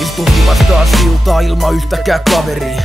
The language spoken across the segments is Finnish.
Istun himasta siltaa ilman yhtäkään kaveria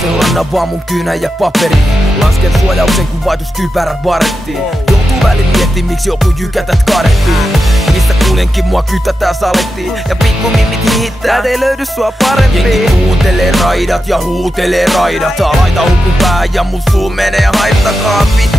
Seuranna vaan mun kynä ja paperi. Lasken suojauksen kun vaitus kypärät barettiin Joutuu välin miettiin miksi joku jykätät kadettiin Mistä kuulenkin mua kytätää salettiin. Ja pikku mimit hiittää Täältä ei löydy sua parempi. Jengi kuuntelee raidat ja huutelee raidat. Laita hukun pää ja mun suu menee haittakaa vittu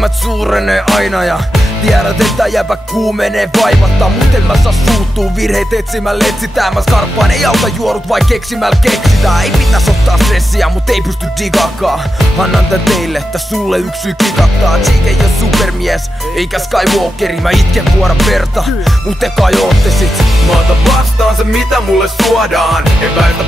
Silmät suurenee aina ja Tiedät, että jäbä kuumenee vaivatta. Mut en mä saa suuttuu virheet etsimällä etsitään Mä skarppaan ei auta juorut vai keksimällä keksitään. Ei pitäis ottaa stressiä mut ei pysty digakaan Annan tän teille, että sulle yksi kikattaa. Cheek ei oo supermies, eikä Skywalkeri Mä itken vuora verta, mut te kai ootte sit Mä otan vastaan se mitä mulle suodaan. En väistä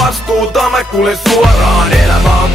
vastuuta, mä kuulen suoraan. Elämä on